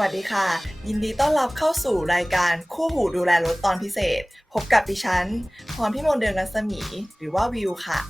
วัสดีค่ะ ยินดีต้อนรับเข้าสู่รายการคู่หูดูแลรถตอนพิเศษ พบกับดิฉัน พรพิมลเดือนรัศมี หรือว่าวิวค่ะ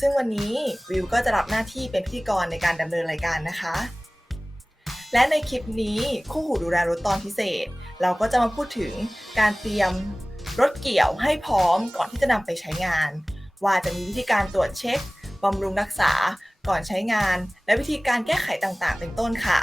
ซึ่งวันนี้วิวก็จะรับหน้าที่เป็นพิธีกรในการดำเนินรายการนะคะ และในคลิปนี้คู่หูดูแลรถตอนพิเศษ เราก็จะมาพูดถึงการเตรียมรถเกี่ยวให้พร้อมก่อนที่จะนำไปใช้งาน ว่าจะมีวิธีการตรวจเช็คบำรุงรักษาก่อนใช้งาน และวิธีการแก้ไขต่างๆ เป็นต้นค่ะ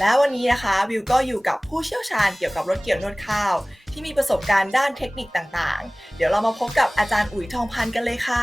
และวันนี้นะคะวิวก็อยู่กับผู้เชี่ยวชาญเกี่ยวกับรถเกี่ยวนวดข้าว ที่มีประสบการณ์ด้านเทคนิคต่างๆ เดี๋ยวเรามาพบกับอาจารย์อุ๋ยทองพันธ์กันเลยค่ะ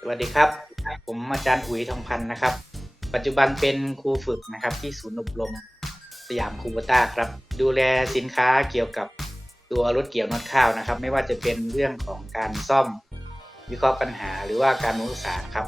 สวัสดีครับ ผมอาจารย์อุ๋ยทองพันธ์นะครับ ปัจจุบันเป็นครูฝึกนะครับที่ศูนย์อบรมสยามคูโบต้าครับ ดูแลสินค้าเกี่ยวกับตัวรถเกี่ยวนวดข้าวนะครับ ไม่ว่าจะเป็นเรื่องของการซ่อมวิเคราะห์ปัญหาหรือว่าการรู้สาครับ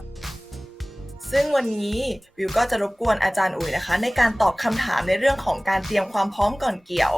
ซึ่งวันนี้วิวก็จะรบกวนอาจารย์อุ๋ยนะคะ ในการตอบคำถามในเรื่องของการเตรียมความพร้อมก่อนเกี่ยว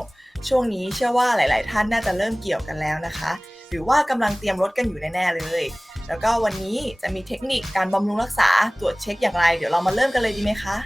ช่วงนี้เชื่อว่าหลาย ๆ ท่านน่าจะเริ่มเกี่ยวกันแล้วนะคะ หรือว่ากำลังเตรียมรถกันอยู่แน่ ๆ เลย แล้วก็วันนี้จะมีเทคนิคการบำรุงรักษาตรวจเช็คอย่างไร เดี๋ยวเรามาเริ่มกันเลยดีไหมคะ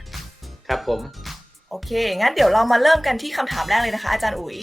ครับผม โอเค งั้นเดี๋ยวเรามาเริ่มกันที่คำถามแรกเลยนะคะ อาจารย์อุ๋ย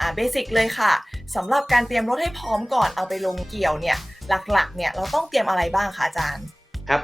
อ่าเบสิกเลยค่ะสำหรับการเตรียมรถให้พร้อมก่อนเอาไปลงเกี่ยวเนี่ยหลัก ๆ เนี่ยเราต้องเตรียมอะไรบ้างคะอาจารย์ ครับ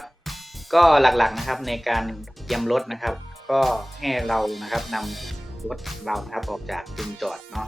ก็หลักๆนะครับในการเตรียมรถนะครับ ก็ให้เรานะครับนำรถเรานะครับออกจากจุดจอดเนาะ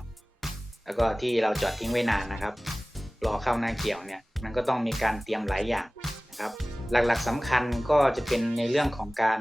แล้วก็ที่เราจอดทิ้งไว้นานนะครับรอเข้าหน้าเกี่ยวเนี่ยมันก็ต้องมีการเตรียมหลายอย่างนะครับ หลักๆสำคัญก็จะเป็นในเรื่องของการ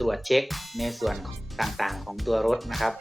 ตรวจเช็คในส่วนต่างๆของตัวรถนะครับ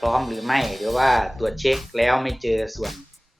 พร้อมหรือไม่หรือว่าตรวจเช็คแล้วไม่เจอส่วน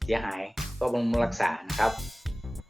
เสียหายก็บำรุงรักษานะครับ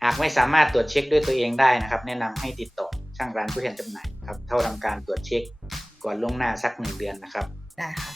หากไม่สามารถตรวจเช็คด้วยตัวเองได้นะครับ แนะนำให้ติดต่อช่างร้านผู้แทนจำหน่ายครับเท่าทำการตรวจเช็คก่อนล่วงหน้าสักหนึ่งเดือนนะครับได้ค่ะ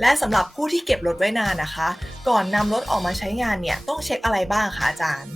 และสำหรับผู้ที่เก็บรถไว้นานนะคะ ก่อนนำรถออกมาใช้งานเนี่ยต้องเช็คอะไรบ้างคะอาจารย์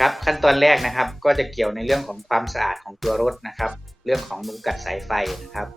ครับขั้นตอนแรกนะครับ ก็จะเกี่ยวในเรื่องของความสะอาดของตัวรถนะครับ เรื่องของหนูกัดสายไฟนะครับ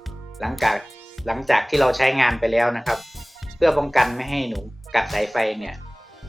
หลังจากหลังจากที่เราใช้งานไปแล้วนะครับ เพื่อป้องกันไม่ให้หนูกัดสายไฟเนี่ยห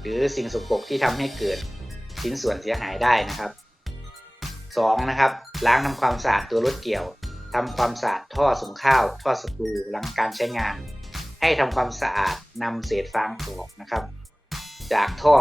รือสิ่งสกปรกที่ทำให้เกิดชิ้นส่วนเสียหายได้นะครับสองนะครับ ล้างทำความสะอาดตัวรถเกี่ยวทำความสะอาดท่อส่งข้าว ท่อสกรูหลังการใช้งาน ให้ทำความสะอาดนำเศษฟางออกนะครับ จากท่อ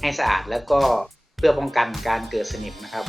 ให้สะอาดแล้วก็เพื่อป้องกันการเกิดสนิมนะครับ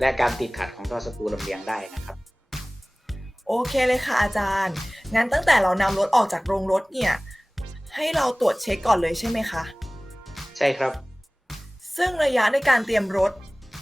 และการติดขัดของท่อสกรูลำเลียงได้นะครับโอเคเลยค่ะอาจารย์ งั้นตั้งแต่เรานำรถออกจากโรงรถเนี่ย ให้เราตรวจเช็คก่อนเลยใช่ไหมคะ ใช่ครับ ซึ่งระยะในการเตรียมรถ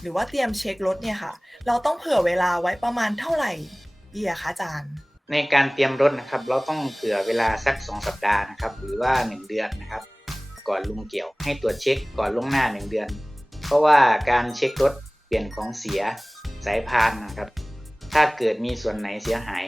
หรือว่าเตรียมเช็ครถเนี่ยค่ะ เราต้องเผื่อเวลาไว้ประมาณเท่าไหร่ดีอะคะอาจารย์ ในการเตรียมรถนะครับ เราต้องเผื่อเวลาสัก 2 สัปดาห์นะครับ หรือว่า 1 เดือนนะครับ ก่อนลุงเกี่ยวให้ตรวจเช็คก่อนล่วงหน้า 1 เดือน เพราะว่าการเช็ครถเปลี่ยนของเสียสายพานนะครับ ถ้าเกิดมีส่วนไหนเสียหาย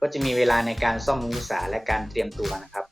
ก็จะมีเวลาในการซ่อมมือสาและการเตรียมตัวนะครับ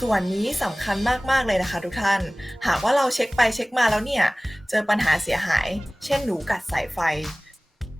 ส่วนนี้สำคัญมาก ๆ เลยนะคะทุกท่าน หากว่าเราเช็คไปเช็คมาแล้วเนี่ย เจอปัญหาเสียหาย เช่นหนูกัดสายไฟ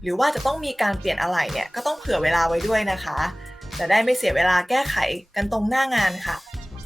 หรือว่าจะต้องมีการเปลี่ยนอะไหล่เนี่ย ก็ต้องเผื่อเวลาไว้ด้วยนะคะ จะได้ไม่เสียเวลาแก้ไขกันตรงหน้างานค่ะ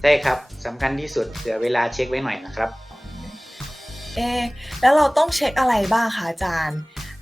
ใช่ครับสำคัญที่สุดเผื่อเวลาเช็คไว้หน่อยนะครับ เอะแล้วเราต้องเช็คอะไรบ้างคะอาจารย์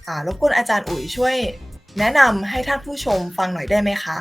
อ่ารบกวนอาจารย์อุ๋ยช่วย แนะนำให้ท่านผู้ชมฟังหน่อยได้ไหมคะ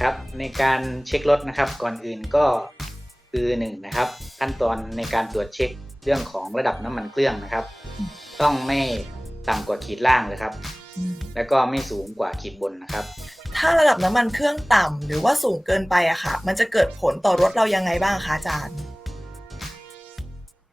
ครับในการเช็ครถนะครับก่อนอื่นก็คือหนึ่งนะครับ ขั้นตอนในการตรวจเช็คเรื่องของระดับน้ำมันเครื่องนะครับ ต้องไม่ต่ำกว่าขีดล่างเลยครับ แล้วก็ไม่สูงกว่าขีดบนนะครับ ถ้าระดับน้ำมันเครื่องต่ำหรือว่าสูงเกินไปอะค่ะ มันจะเกิดผลต่อรถเรายังไงบ้างคะอาจารย์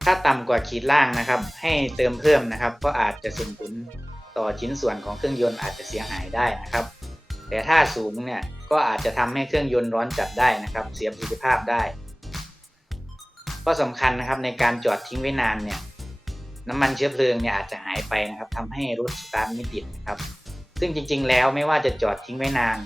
ถ้าต่ำกว่าขีดล่างนะครับ ให้เติมเพิ่มนะครับเพราะอาจจะส่งผลต่อชิ้นส่วนของเครื่องยนต์อาจจะเสียหายได้นะครับ แต่ถ้าสูงเนี่ย ก็อาจจะทำให้เครื่องยนต์ร้อนจัดได้นะครับ เสียประสิทธิภาพได้ข้อสำคัญนะครับในการจอดทิ้งไว้นานเนี่ยน้ำมันเชื้อเพลิงเนี่ยอาจจะหายไปนะครับทำให้รถสตาร์ทไม่ติดนะครับ ซึ่งจริง ๆ แล้วไม่ว่าจะจอดทิ้งไว้นาน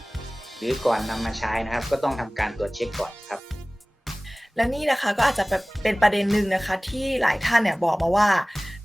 หรือก่อนนำมาใช้นะครับ ก็ต้องทำการตรวจเช็คก่อนครับและนี่นะคะก็อาจจะเป็นประเด็นหนึ่งนะคะ ที่หลายท่านเนี่ยบอกมาว่า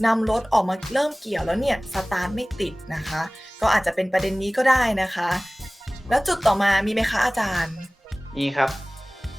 นำรถออกมาเริ่มเกี่ยวแล้วเนี่ยสตาร์ทไม่ติดนะคะ ก็อาจจะเป็นประเด็นนี้ก็ได้นะคะ แล้วจุดต่อมามีไหมคะอาจารย์ นี่ครับ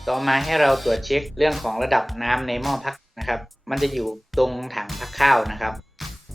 ต่อมาให้เราตรวจเช็คเรื่องของระดับน้ำในหม้อพักนะครับ มันจะอยู่ตรงถังพักข้าวนะครับ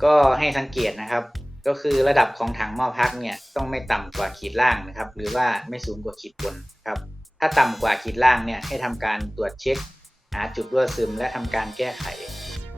ก็ให้สังเกตนะครับ ก็คือระดับของถังหม้อพักเนี่ยต้องไม่ต่ำกว่าขีดล่างนะครับ หรือว่าไม่สูงกว่าขีดบนครับ ถ้าต่ำกว่าขีดล่างเนี่ยให้ทำการตรวจเช็ค หาจุดรั่วซึม และทำการแก้ไข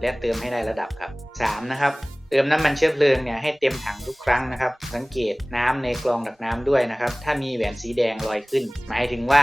และเติมให้ได้ระดับครับ 3 นะครับ เติมน้ำมันเชื้อเพลิงเนี่ยให้เต็มถังทุกครั้งนะครับ สังเกตน้ำในกรองดักน้ำด้วยนะครับ ถ้ามีแหวนสีแดงลอยขึ้น หมายถึงว่า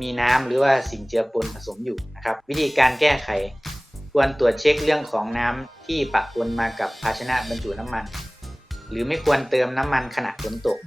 มีน้ำหรือว่าสิ่งเจือปนผสมอยู่นะครับ วิธีการแก้ไข ควรตรวจเช็คเรื่องของน้ำที่ปะปนมากับภาชนะบรรจุน้ำมัน หรือไม่ควรเติมน้ำมันขณะฝนตก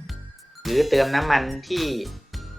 หรือเติมน้ำมันที่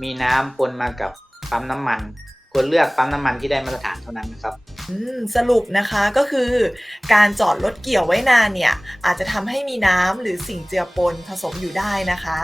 มีน้ำปนมากับปั๊มน้ำมัน ควรเลือกปั๊มน้ำมันที่ได้มาตรฐานเท่านั้นนะครับอืมสรุปนะคะก็คือ การจอดรถเกี่ยวไว้นานเนี่ยอาจจะทำให้มีน้ำหรือสิ่งเจือปนผสมอยู่ได้นะคะ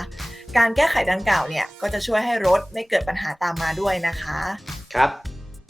การแก้ไขดังกล่าวเนี่ยก็จะช่วยให้รถไม่เกิดปัญหาตามมาด้วยนะคะ ครับ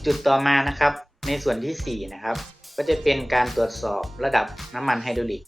จุดต่อมานะครับ ในส่วนที่ 4 นะครับ ก็จะเป็นการตรวจสอบระดับน้ำมันไฮดรอลิก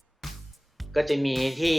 ก็จะมีที่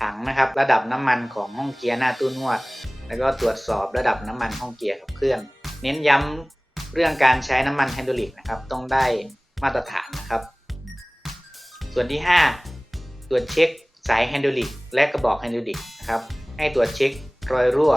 ถังนะครับระดับน้ำมันของห้องเกียร์หน้าตู้นวด แล้วก็ตรวจสอบระดับน้ำมันห้องเกียร์ขับเคลื่อน เน้นย้ำเรื่องการใช้น้ำมันไฮดรอลิกนะครับ ต้องได้มาตรฐานนะครับ ส่วนที่ 5 ตรวจเช็คสายไฮดรอลิกและกระบอกไฮดรอลิกนะครับ ให้ตรวจเช็ครอยรั่ว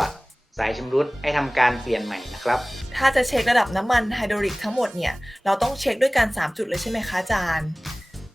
สายชำรุดให้ทำการเปลี่ยนใหม่นะครับ ถ้าจะเช็คระดับน้ำมันไฮดรอลิกทั้งหมดเนี่ย เราต้องเช็คด้วยการ 3 จุดเลยใช่ไหมคะอาจารย์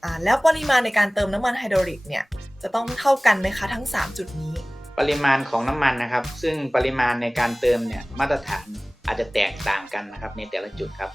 อ่าแล้วปริมาณในการเติมน้ำมันไฮดรอลิกเนี่ยจะต้องเท่ากันไหมคะทั้ง 3 จุดนี้ ปริมาณของน้ำมันนะครับ ซึ่งปริมาณในการเติมเนี่ยมาตรฐาน อาจจะแตกต่างกันนะครับในแต่ละจุดครับ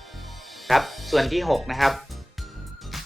ครับ ส่วนที่ 6 นะครับ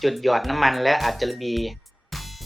จุดหยอดน้ำมันและอาจจะบี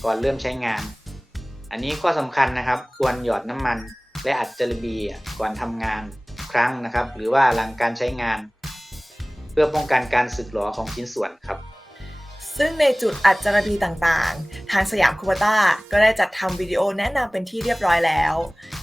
ก่อนเริ่มใช้งาน อันนี้ข้อสำคัญนะครับ ควรหยอดน้ำมัน และอัดจลบีก่อนทำงานครั้งนะครับ หรือว่าหลังการใช้งาน เพื่อป้องกันการสึกหรอของชิ้นส่วนครับ ซึ่งในจุดอัดจารบีต่างๆ ทางสยามคูบาต้าก็ได้จัดทำวิดีโอแนะนำเป็นที่เรียบร้อยแล้ว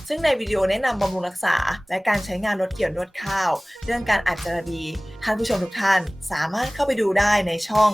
ซึ่งในวิดีโอแนะนำบำรุงรักษา และการใช้งานรถเกี่ยวนวดข้าว เรื่องการอัดจารบีท่านผู้ชมทุกท่านสามารถเข้าไปดูได้ในช่อง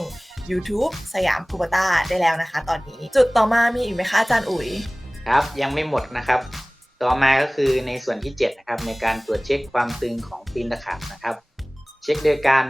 YouTube สยามคูบาต้าได้แล้วนะคะ ตอนนี้ จุดต่อมามีอีกไหมคะอาจารย์อุ๋ย ครับ ยังไม่หมดนะครับ ต่อมาก็คือในส่วนที่ 7 นะครับ ในการตรวจเช็คความตึงของตีนตะขาบนะครับ เช็คโดยการ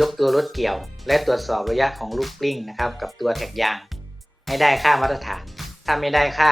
ยกตัวรถเกี่ยว และตรวจสอบระยะของลูกกลิ้งนะครับกับตัวแท็กยาง ให้ได้ค่ามาตรฐาน ถ้าไม่ได้ค่า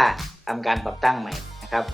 ทำการปรับตั้งใหม่นะครับ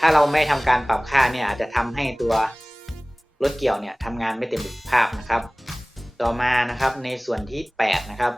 ถ้าเราไม่ทำการปรับค่าเนี่ยอาจจะทำให้ตัวรถเกี่ยวเนี่ยทำงานไม่เต็มประสิทธิภาพนะครับ ต่อมานะครับในส่วนที่8นะครับ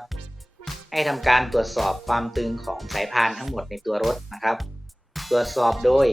ให้ทำการตรวจสอบความตึงของสายพานทั้งหมดในตัวรถนะครับ ตรวจสอบโดย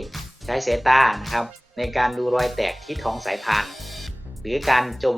ใช้สายตานะครับ ในการดูรอยแตกที่ท้องสายพาน หรือการจม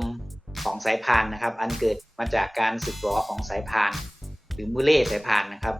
ของสายพานนะครับ อันเกิดมาจากการสึกหรอของสายพาน หรือมือเล่สายพานนะครับ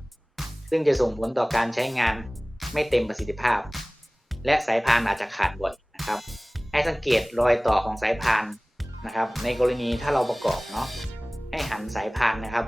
ซึ่งจะส่งผลต่อการใช้งานไม่เต็มประสิทธิภาพ และสายพานอาจจะขาดบ่อยนะครับ ให้สังเกตรอยต่อของสายพานนะครับ ในกรณีถ้าเราประกอบเนาะให้หันสายพานนะครับ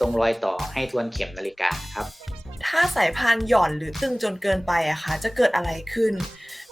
ตรงรอยต่อให้ทวนเข็มนาฬิกานะครับ ถ้าสายพานหย่อนหรือตึงจนเกินไปอะคะจะเกิดอะไรขึ้น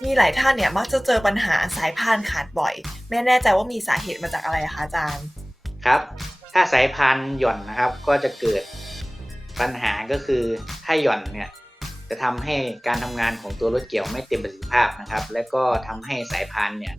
มีหลายท่านเนี่ยมักจะเจอปัญหาสายพานขาดบ่อยไม่แน่ใจว่ามีสาเหตุมาจากอะไรคะอาจารย์ครับ ถ้าสายพานหย่อนนะครับก็จะเกิดปัญหาก็คือถ้าหย่อนเนี่ยจะทำให้การทำงานของตัวรถเกี่ยวไม่เต็มประสิทธิภาพนะครับ และก็ทำให้สายพานเนี่ย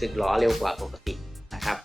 สึกหรอเร็วกว่าปกตินะครับ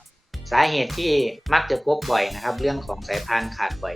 สาเหตุที่มักจะพบบ่อยนะครับ เรื่องของสายพานขาดบ่อย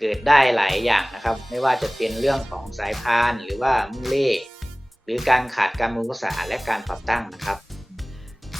เกิดได้หลายอย่างนะครับ ไม่ว่าจะเป็นเรื่องของสายพานหรือว่ามุ้งเล่หรือการขาดการบำรุงรักษาและการปรับตั้งนะครับ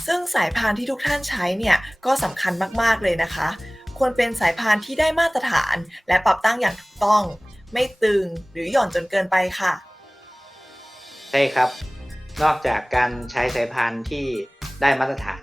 ซึ่งสายพานที่ทุกท่านใช้เนี่ยก็สำคัญมากๆเลยนะคะ ควรเป็นสายพานที่ได้มาตรฐาน และปรับตั้งอย่างถูกต้อง ไม่ตึงหรือหย่อนจนเกินไปค่ะ ใช่ครับ นอกจากการใช้สายพานที่ได้มาตรฐาน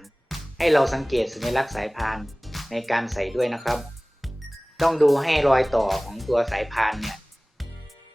ให้เราสังเกตสัญลักษณ์สายพานในการใส่ด้วยนะครับ ต้องดูให้รอยต่อของตัวสายพานเนี่ย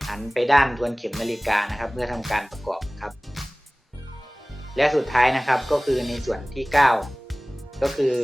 หันไปด้านทวนเข็มนาฬิกานะครับ เมื่อทำการประกอบครับ และสุดท้ายนะครับก็คือในส่วนที่ 9 ก็คือ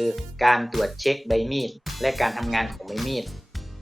การตรวจเช็คใบมีด และการทำงานของใบมีด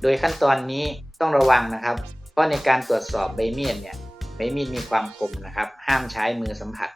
โดยขั้นตอนนี้ต้องระวังนะครับ เพราะในการตรวจสอบใบมีดเนี่ยใบมีดมีความคมนะครับ ห้ามใช้มือสัมผัส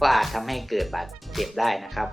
ก็อาจทำให้เกิดบาดเจ็บได้นะครับ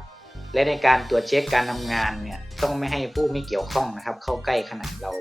และในการตรวจเช็คการทำงานเนี่ย ต้องไม่ให้ผู้ไม่เกี่ยวข้องนะครับ เข้าใกล้ขณะเรา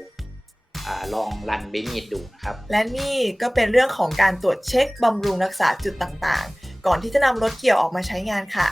ลองรันใบมีดดูนะครับ และนี่ก็เป็นเรื่องของการตรวจเช็คบำรุงรักษาจุดต่างๆ ก่อนที่จะนำรถเกี่ยวออกมาใช้งานค่ะ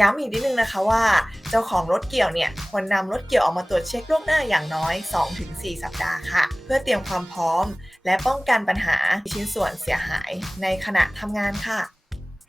ย้ำอีกนิดนึงนะคะว่า เจ้าของรถเกี่ยวเนี่ยควรนำรถเกี่ยวออกมาตรวจเช็คล่วงหน้าอย่างน้อย 2-4 สัปดาห์ค่ะ เพื่อเตรียมความพร้อม และป้องกันปัญหาชิ้นส่วนเสียหายในขณะทำงานค่ะ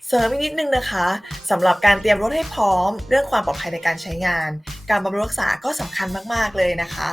เสริมอีกนิดนึงนะคะสำหรับการเตรียมรถให้พร้อม เรื่องความปลอดภัยในการใช้งาน การบำรุงรักษาก็สำคัญมาก ๆ เลยนะคะ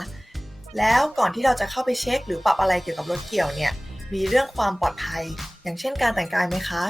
แล้วก่อนที่เราจะเข้าไปเช็ค หรือปรับอะไรเกี่ยวกับรถเกี่ยวเนี่ยมีเรื่องความปลอดภัย อย่างเช่นการแต่งกายไหมคะ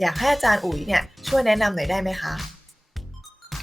อยากให้อาจารย์อุ๋ยเนี่ยช่วยแนะนำหน่อยได้ไหมคะ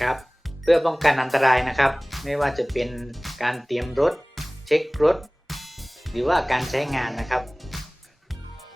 ครับ เพื่อป้องกันอันตรายนะครับ ไม่ว่าจะเป็นการเตรียมรถ เช็ครถ หรือว่าการใช้งานนะครับ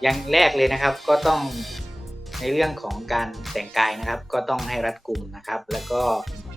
อย่างแรกเลยนะครับก็ต้องในเรื่องของการแต่งกายนะครับ ก็ต้องให้รัดกุมนะครับ แล้วก็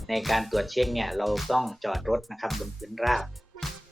ในการตรวจเช็คเนี่ยเราต้องจอดรถนะครับบนพื้นราบ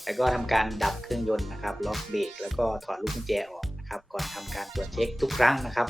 แล้วก็ทำการดับเครื่องยนต์นะครับ ล็อกเบรกแล้วก็ถอดลูกกุญแจออกนะครับ ก่อนทำการตรวจเช็คทุกครั้งนะครับ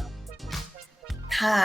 ค่ะ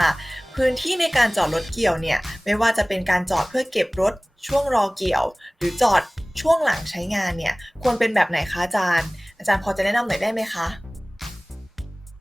พื้นที่ในการจอดรถเกี่ยวเนี่ยไม่ว่าจะเป็นการจอดเพื่อเก็บรถช่วงรอเกี่ยว หรือจอดช่วงหลังใช้งานเนี่ยควรเป็นแบบไหนคะอาจารย์ อาจารย์พอจะแนะนำหน่อยได้ไหมคะ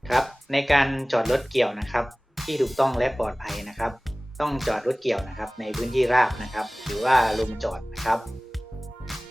ครับในการจอดรถเกี่ยวนะครับ ที่ถูกต้องและปลอดภัยนะครับ ต้องจอดรถเกี่ยวนะครับ ในพื้นที่ราบนะครับ หรือว่าลงจอดนะครับ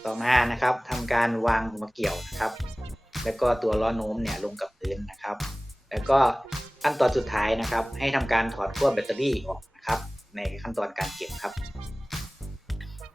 ต่อมานะครับทำการวางหัวเกี่ยวนะครับ แล้วก็ตัวล้อโน้มเนี่ยลงกับพื้นนะครับ แล้วก็ขั้นตอนสุดท้ายนะครับ ให้ทำการถอดขั้วแบตเตอรี่ออกนะครับ ในขั้นตอนการเก็บครับ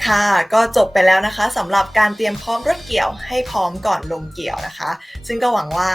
ค่ะก็จบไปแล้วนะคะสำหรับการเตรียมพร้อมรถเกี่ยวให้พร้อมก่อนลงเกี่ยวนะคะ ซึ่งก็หวังว่า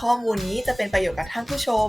ข้อมูลนี้จะเป็นประโยชน์กับท่านผู้ชม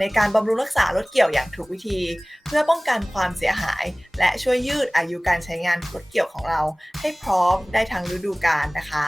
ในการบำรุงรักษารถเกี่ยวอย่างถูกวิธี เพื่อป้องกันความเสียหาย และช่วยยืดอายุการใช้งานรถเกี่ยวของเรา ให้พร้อมได้ทั้งฤดูกาลนะคะ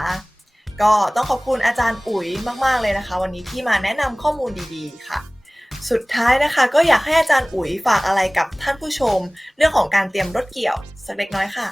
ก็ต้องขอบคุณอาจารย์อุ๋ยมากๆเลยนะคะ วันนี้ที่มาแนะนำข้อมูลดีๆ ค่ะสุดท้ายนะคะก็อยากให้อาจารย์อุ๋ยฝากอะไรกับท่านผู้ชม เรื่องของการเตรียมรถเกี่ยวสักเล็กน้อยค่ะ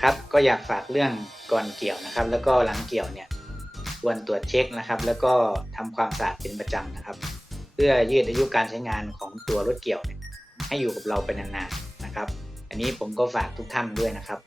ครับก็อยากฝากเรื่องก่อนเกี่ยวนะครับ แล้วก็หลังเกี่ยวเนี่ยควรตรวจเช็คนะครับ แล้วก็ทำความสะอาดเป็นประจำนะครับ พื่อยืดอายุการใช้งานของตัวรถเกี่ยวเนี่ยให้อยู่กับเราไปนานๆนะครับ อันนี้ผมก็ฝากทุกท่านด้วยนะครับ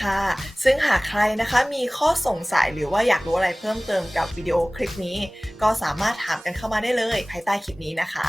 ค่ะ ซึ่งหากใครนะคะมีข้อสงสัยหรือว่าอยากรู้อะไรเพิ่มเติมกับวิดีโอคลิปนี้ ก็สามารถถามกันเข้ามาได้เลยภายใต้คลิปนี้นะคะ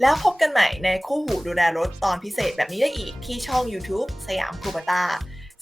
แล้วพบกันใหม่ในคู่หูดูแลรถตอนพิเศษแบบนี้ได้อีกที่ช่อง YouTube สยามคูปตา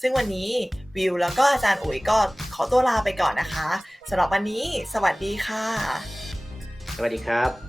ซึ่งวันนี้วิวแล้วก็อาจารย์อุ๋ยก็ขอตัวลาไปก่อนนะคะ สำหรับวันนี้ สวัสดีค่ะ สวัสดีครับ